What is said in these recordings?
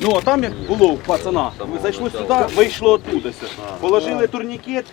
Ну, а там як було у пацана, ви зайшли сюди, вийшло оттуда. Положили турнікет,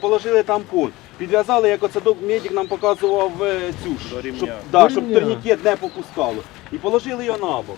положили тампон, підв'язали, як оце док- медик нам показував е, цю ж, щоб, да, щоб турнікет не попускало. І положили його на бок.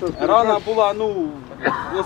Тобто рана була, ну,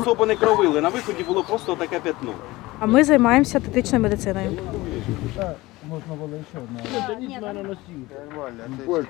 особо не кровили, на виході було просто таке пятно. А ми займаємося тетичною медициною.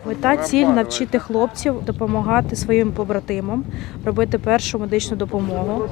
Мета ціль навчити хлопців допомагати своїм побратимам, робити першу медичну допомогу,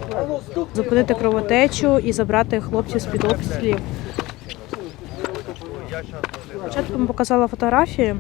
зупинити кровотечу і забрати хлопців з під обстрілів. Спочатку ми показала фотографії,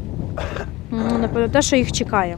напевно, те, що їх чекає,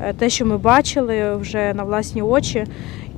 Е, те, що ми бачили вже на власні очі.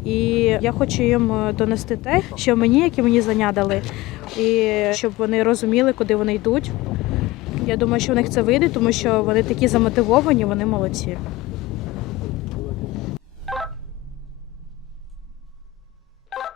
І я хочу їм донести те, що мені, які мені занядали, і щоб вони розуміли, куди вони йдуть. Я думаю, що в них це вийде, тому що вони такі замотивовані, вони молодці.